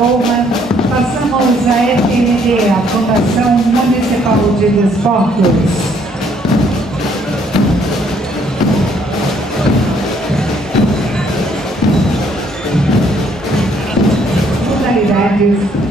Passamos a FND, a Fundação Municipal de Desportos.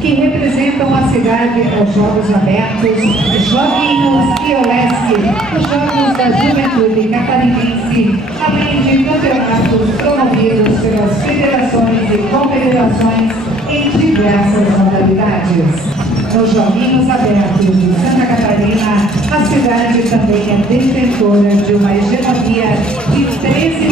que representam a cidade aos Jogos Abertos, Joguinhos Piolesque, os Jogos da Juventude Catarinense, além de campeonatos promovidos pelas federações e confederações em diversas modalidades. Nos Joguinhos Abertos de Santa Catarina, a cidade também é detentora de uma hegemonia de 13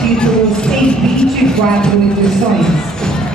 títulos em 24 edições.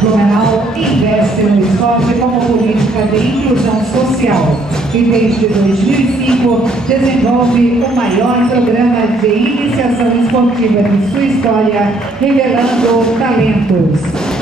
Blumenau investe no esporte como política de inclusão social e desde 2005 desenvolve o maior programa de iniciação esportiva de sua história, revelando talentos.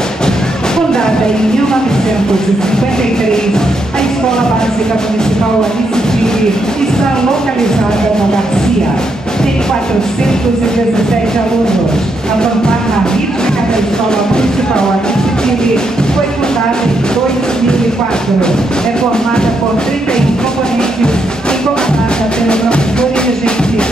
Fundada em 1953, a Escola Básica Municipal Alice Tille está localizada no Garcia.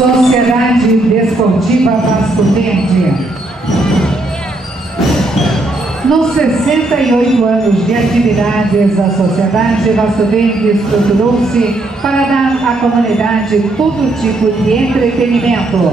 Sociedade Desportiva Vasco Verde. Nos 68 anos de atividades, a Sociedade Vasco Verde estruturou-se para dar à comunidade todo tipo de entretenimento.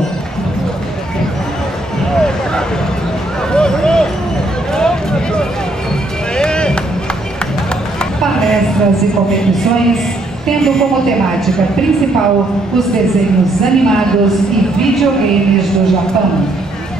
Palestras e competições tendo como temática principal os desenhos animados e videogames do Japão.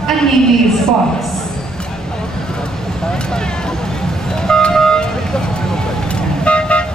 Anime Sports.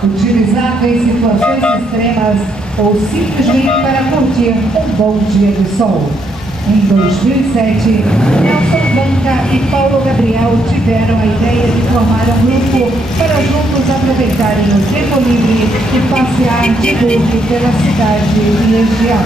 Utilizado em situações extremas ou simplesmente para curtir um bom dia de sol. Em 2007, Nelson Banca e Paulo Gabriel tiveram a ideia de formar um grupo para juntos aproveitarem o tempo livre e passear de buggy pela cidade e região,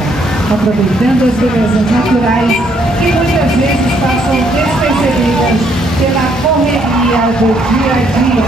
aproveitando as belezas naturais que muitas vezes passam despercebidas pela correria do dia a dia.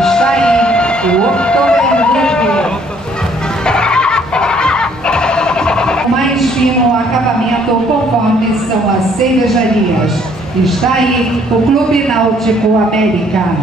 Está aí o Oktoberfest mais fino acabamento conforme são as cervejarias. Está aí o Clube Náutico América.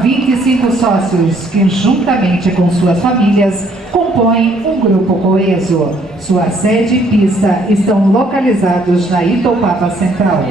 25 sócios que, juntamente com suas famílias, compõem um grupo coeso. Sua sede e pista estão localizados na Itopava Central.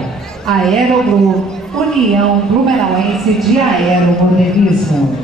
Aeroblu, União Blumenauense de Aeromodelismo.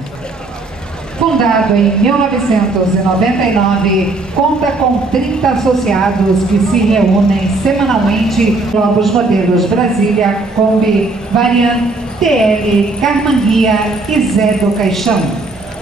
Fundado em 1999, conta com 30 associados que se reúnem semanalmente Globos Modelos Brasília, Kombi, Variant, TL, Carmanguia e Zé do Caixão.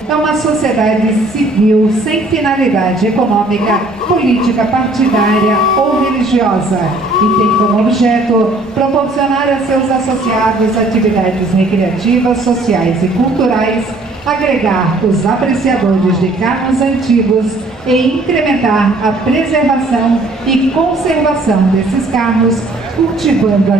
É uma sociedade civil sem finalidade econômica, política partidária ou religiosa e tem como objeto proporcionar a seus associados atividades recreativas, sociais e culturais agregar os apreciadores de carros antigos e incrementar a preservação e conservação desses carros, cultivando a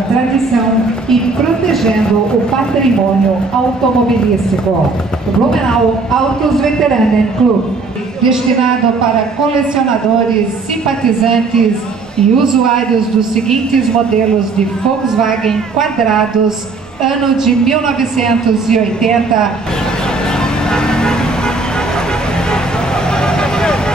tradição e protegendo o patrimônio automobilístico. Blumenau Autos Veteranen Club, destinado para colecionadores, simpatizantes e usuários dos seguintes modelos de Volkswagen quadrados, ano de 1980.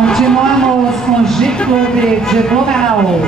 Continuamos com Jeep Clube de Blumenau.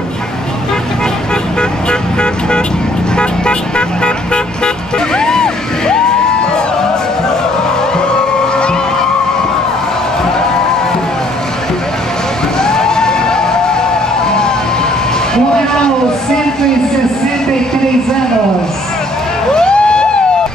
Blumenau, 163 anos.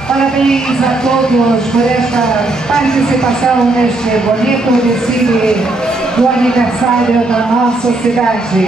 Parabéns a todos por esta participação neste bonito desfile do aniversário da nossa cidade.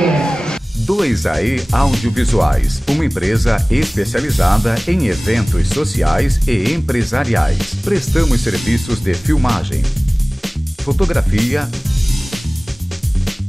2AE Audiovisuais, uma empresa especializada em eventos sociais e empresariais. Prestamos serviços de filmagem, fotografia,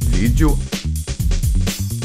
vídeo,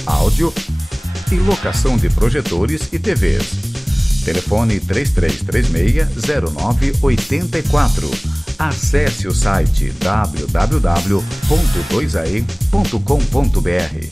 áudio e locação de projetores e TVs. Telefone 3336-0984. Acesse o site www.2ae.com.br.